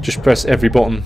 Just press every button.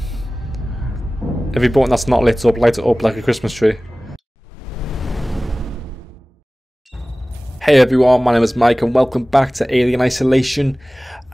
Every button that's not lit up, light it up like a Christmas tree. Hey everyone, my name is Mike and welcome back to Alien Isolation.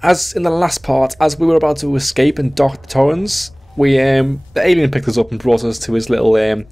As in the last part, as we were about to escape and dock the Torrens, we um the alien picked us up and brought us to his little um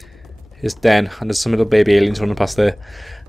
his den and there's some little baby aliens running past there.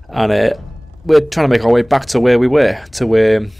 And uh, we're trying to make our way back to where we were, to um,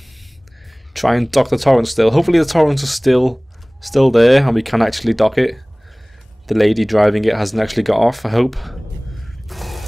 try and dock the Torrens still. Hopefully the Torrens are still still there and we can actually dock it. The lady driving it hasn't actually got off, I hope.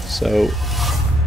So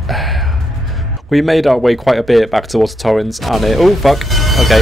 we made our way quite a bit back towards the Torrens and it, oh fuck, okay.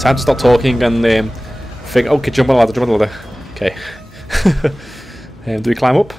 Time to stop talking and um, think, okay, jump on the ladder, jump on the ladder. Okay. um, do we climb up?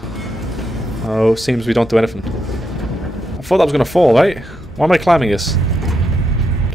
Oh, seems we don't do anything. I thought that was going to fall, right? Why am I climbing this?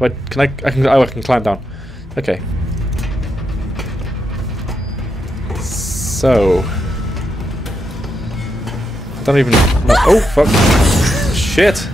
Do I, can I, I can, oh, I can climb down. Okay. So. I don't even. Oh, fuck. Shit.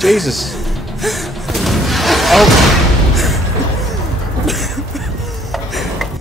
Jesus. Oh.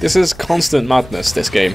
This is constant madness, this game.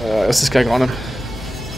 Uh, what's this guy got on him?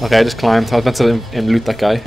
Okay, I just climbed. I was meant to him loot that guy.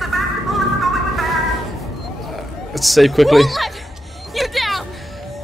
Sevastopol is going fast. Uh, let's save quickly. Won't let you down!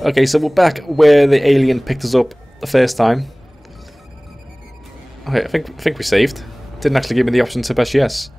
Okay, so we're back where the alien picked us up the first time. Okay, I think I think we saved. Didn't actually give me the option to press yes.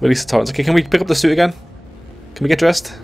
Release the Torrens. Okay, can we pick up the suit again? Can we get dressed?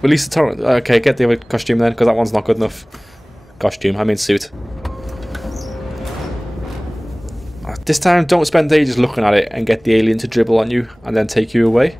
Release the torrent. Okay, get the other costume then, because that one's not good enough. Costume, I mean suit. Uh, This time, don't spend ages looking at it and get the alien to dribble on you and then take you away.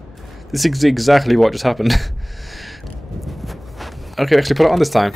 This is exactly what just happened. okay, actually put it on this time.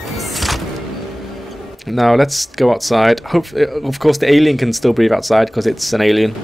Now let's go outside. Hope, of course, the alien can still breathe outside because it's an alien.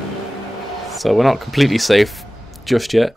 So we're not completely safe just yet.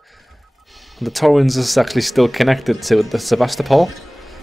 The Torrens is actually still connected to the Sevastopol,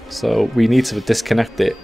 so we need to disconnect it.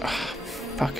Ah, fuck.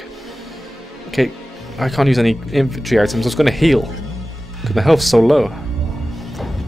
Okay, I can't use any infantry items. I was going to heal because my health's so low.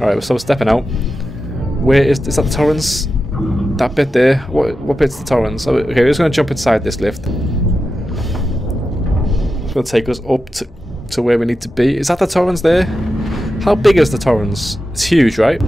All right, so we're stepping out. Where is is that the Torrens? That bit there. What what bit's the Torrens? Oh, okay, we're just going to jump inside this lift. It's going to take us up to to where we need to be. Is that the Torrens there? How big is the Torrens? It's huge, right?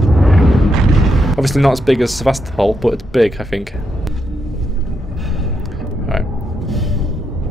Obviously not as big as Sevastopol, but it's big, I think. Alright.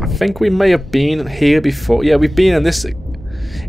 I think we may have been here before. Yeah, we've been in this...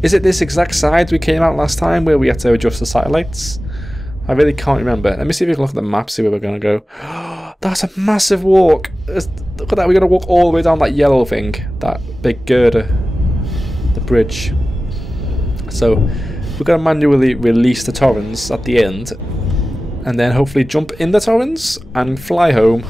Is it this exact side we came out last time where we had to adjust the satellites? I really can't remember. Let me see if we can look at the map, see where we're going to go. That's a massive walk. It's, look at that, we're going to walk all the way down that yellow thing. That big girder. The bridge. So, we're going to manually release the Torrens at the end and then hopefully jump in the Torrens and fly home.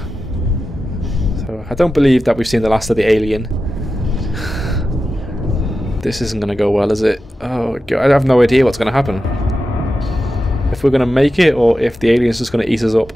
So I don't believe that we've seen the last of the alien. this isn't going to go well, is it? Oh god, I have no idea what's going to happen. If we're going to make it or if the alien's just going to eat us up.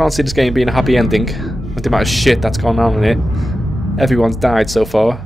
Can't see this game being a happy ending with the amount of shit that's gone on in it. Everyone's died so far.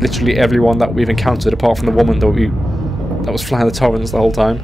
Literally everyone that we've encountered apart from the woman that we that was flying the Torrens the whole time.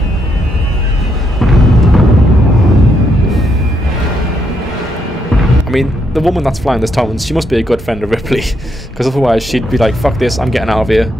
I mean, the woman that's flying this Torrens, she must be a good friend of Ripley, because otherwise she'd be like, "Fuck this, I'm getting out of here."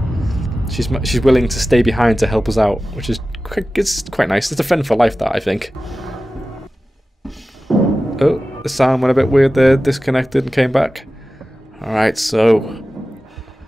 She's she's willing to stay behind to help us out, which is quite, it's quite nice. It's a friend for life, that I think. Oh, the sound went a bit weird there, disconnected and came back. All right, so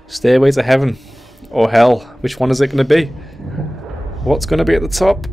stairway to heaven or hell, which one is it going to be? What's going to be at the top?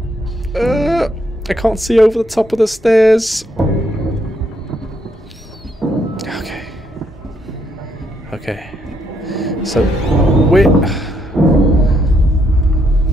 Uh, I can't see over the top of the stairs. Okay. Okay. So, we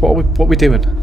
What are we, what are we doing?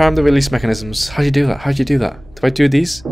Prime, the release mechanisms. How do you do that? How do you do that? Do I do these?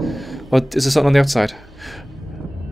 Or is there something on the outside?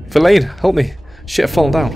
Verlaine, help me. Shit, I've fallen down.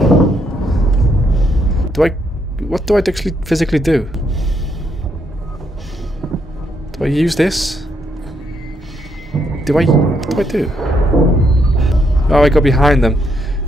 Do I... What do I actually physically do? Do I use this? Do I... What do I do? Oh, I got behind them.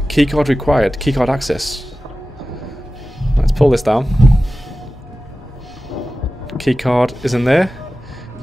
Keycard required. Keycard access. Let's pull this down. Keycard is in there.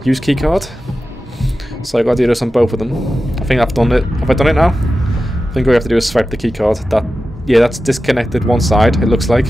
Use keycard. So I gotta do this on both of them. I think I've done it. Have I done it now? I think all we have to do is swipe the keycard. That yeah, that's disconnected one side, it looks like.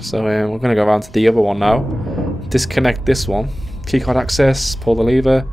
So um, we're gonna go around to the other one now. Disconnect this one. Keycard access, pull the lever.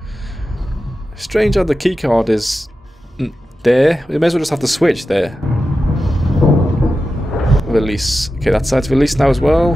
Strange how the keycard is there. We may as well just have the switch there. Release. Okay, that side's released now as well.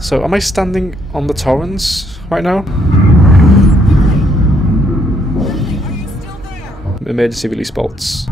So am I standing on the Torrens right now? Emergency release bolts.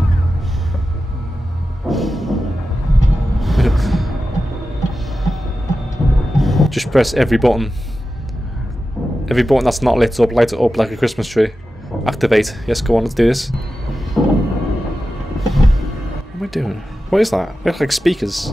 Just press every button. Every button that's not lit up, light it up like a Christmas tree. Activate. Yes, go on, let's do this. What am I doing? What is that? They look like speakers.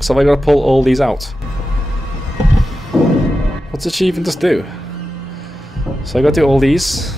So have I got to pull all these out? What's it she even just do? So I got to do all these.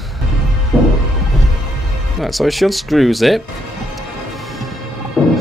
Right, so she unscrews it.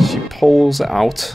She pulls it out.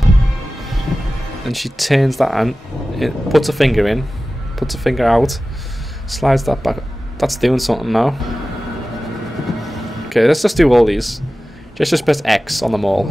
And she turns that and it puts a finger in. Puts a finger out. Slides that back. That's doing something now. Okay, let's just do all these. Just just press X on them all.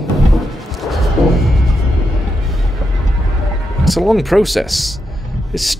It's a long process. It's.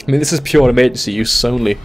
I mean, this is pure emergency use only.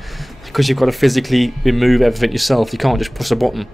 Because you've got to physically remove everything yourself. You can't just push a button.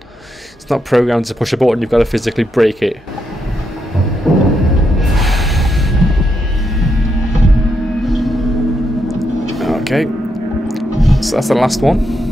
It's not programmed to push a button, you've got to physically break it. Okay. So that's the last one.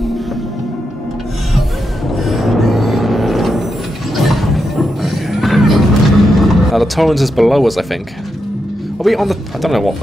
The torrent is below us, I think. Are we on the... I don't know what...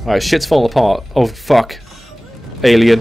Alright, shit's falling apart. Oh, fuck. Alien.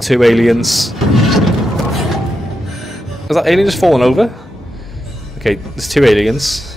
Two aliens. Is that alien just fallen over? Okay, there's two aliens.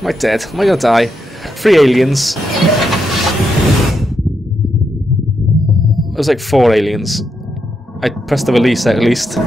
Am I dead? Am I gonna die? Three aliens. There's like four aliens. I pressed the release at least.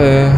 Uh,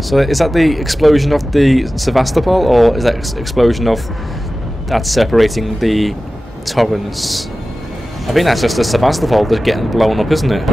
so is that the explosion of the Sevastopol, or is that explosion of that separating the Torrens? I think that's just the Sevastopol that's getting blown up, isn't it?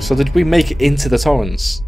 So did we make it into the Torrens?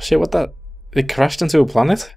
Shit, what that? They crashed into a planet?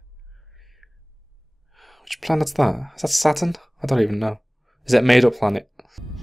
Which planet's that? Is that Saturn? I don't even know. Is it a made up planet?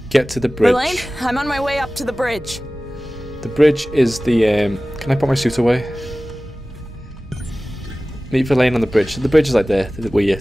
Get to the bridge. Verlaine, I'm on my way up to the bridge. The bridge is the, um, can I put my suit away? Meet Verlaine on the bridge. The bridge is like there, where you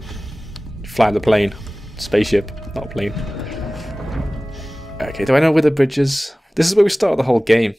fly the plane. Spaceship, not a plane. Okay, do I know where the bridge is? This is where we started the whole game.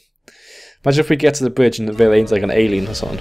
Imagine if we get to the bridge and the villain's like an alien or something.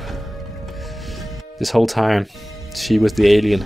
This whole time, she was the alien.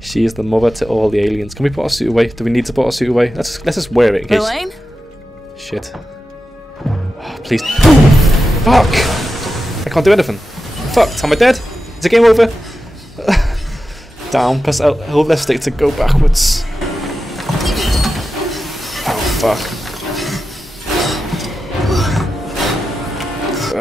She is the mother to all the aliens. Can we put our suit away? Do we need to put our suit away? Let's just, let's just wear it in case. Verlaine? Shit. Oh, please. Fuck! I can't do anything. Fuck, am I dead? Is the game over? Down, press L hold left stick to go backwards. Oh, fuck.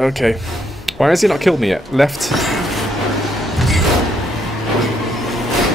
Okay. Why has he not killed me yet? Left.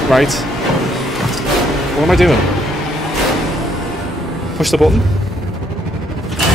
Right. What am I doing? Push the button?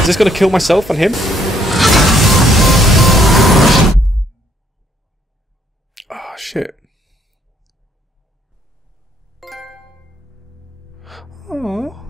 Is this gonna kill myself and him? Oh shit. Oh.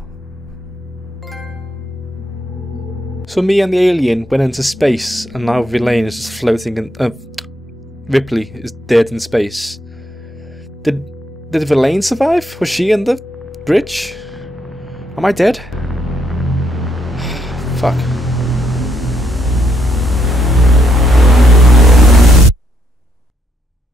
So me and the alien went into space, and now Verlaine is just floating, and uh, Ripley is dead in space. Did did Verlaine survive? Was she in the bridge? Am I dead? Fuck.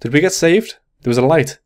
Did we get saved? There was a light.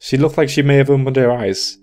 She looked like she may have opened her eyes.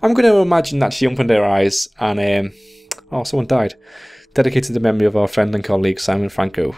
I'm going to imagine that she opened her eyes and, um, oh, someone died. Dedicated to the memory of our friend and colleague Simon Franco.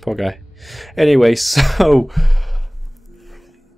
Poor guy. Anyway, so.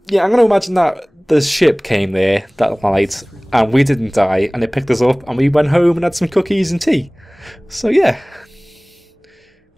Yeah, I'm going to imagine that the ship came there, that light, and we didn't die, and it picked us up, and we went home and had some cookies and tea. So, yeah,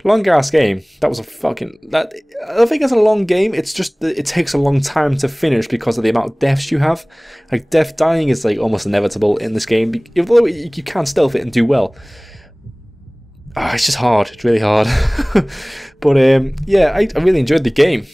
long ass game. That was a fucking. That I don't think it's a long game. It's just that it takes a long time to finish because of the amount of deaths you have. Like death dying is like almost inevitable in this game. Although you can stealth it and do well. Ah, it's just hard. It's really hard. but um, yeah, I, I really enjoyed the game.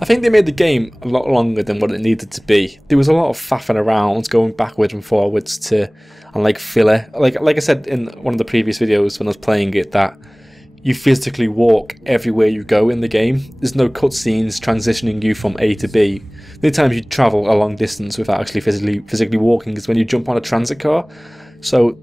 I think they made the game a lot longer than what it needed to be. There was a lot of faffing around, going backwards and forwards to, and like filler. Like like I said in one of the previous videos when I was playing it, that you physically walk everywhere you go in the game. There's no cutscenes transitioning you from A to B. The times you travel a long distance without actually physically physically walking is when you jump on a transit car. So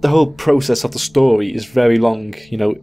the whole process of the story is very long. You know,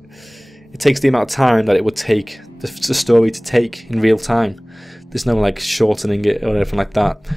it takes the amount of time that it would take the, the story to take in real time. There's no like shortening it or anything like that.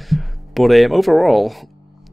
But um, overall,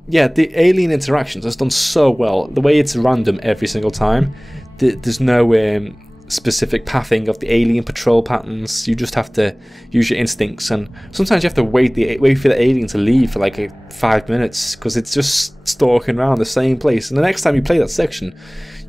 yeah, the alien interactions has done so well. The way it's random every single time there's no um, specific pathing of the alien patrol patterns. You just have to use your instincts, and sometimes you have to wait the wait for the alien to leave for like a, five minutes because it's just stalking around the same place. And the next time you play that section,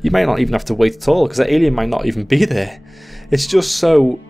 you might not even have to wait at all because the alien might not even be there. It's just so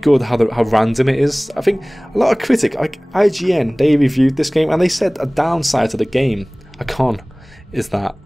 good how the, how random it is. I think a lot of critics, like IGN, they reviewed this game and they said a downside to the game, a con, is that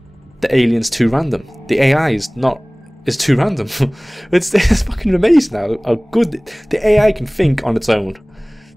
the alien's too random. The AI is not is too random. it's, it's fucking amazing now how good the AI can think on its own.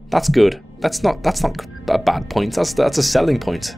That's good. That's not that's not a bad point. That's that's a selling point.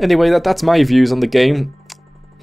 Anyway, that that's my views on the game.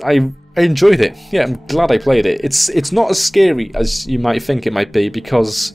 I I enjoyed it. Yeah, I'm glad I played it. It's it's not as scary as you might think it might be because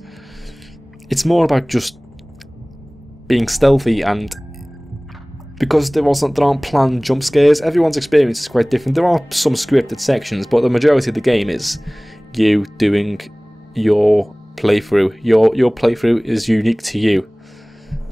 it's more about just being stealthy and because there wasn't there aren't planned jump scares. Everyone's experience is quite different. There are some scripted sections, but the majority of the game is you doing your playthrough. Your your playthrough is unique to you,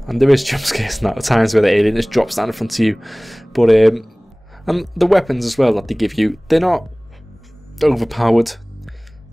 and there is jump scares now. Times where the alien just drops down in front of you, but um, and the weapons as well that they give you, they're not overpowered,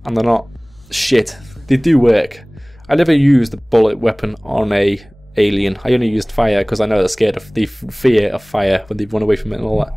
and they're not shit. They do work. I never used the bullet weapon on a alien. I only used fire because I know they're scared of the fear of fire when they run away from it and all that.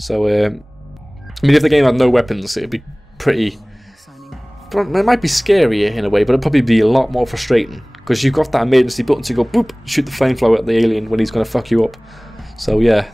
So, um, I mean, if the game had no weapons, it'd be pretty. It might be scarier in a way, but it'd probably be a lot more frustrating because you've got that emergency button to go boop, shoot the flamethrower at the alien when he's going to fuck you up. So, yeah.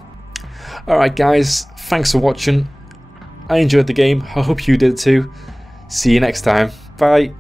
Alright, guys, thanks for watching. I enjoyed the game. I hope you did too. See you next time. Bye.